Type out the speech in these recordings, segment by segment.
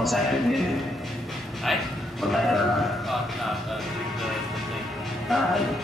What's? Hey? Happened? Oh, no, uh, the, the, the thing. Uh,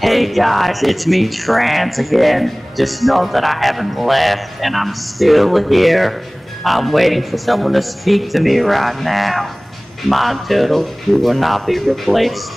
Hey guys, it's me Tranz again. Just know that I haven't left and I'm still here. I'm waiting for someone to speak to me right now. My turtle, you will not be replaced.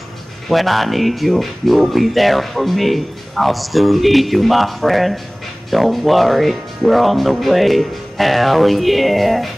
When I need you, you will be there for me. I'll still need you, my friend. Don't worry, we're on the way. Hell yeah.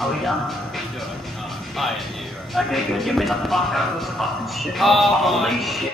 Are we done? Uh, I am you. Okay, good. Give me the fuck out of this fucking shit. Oh, Holy shit.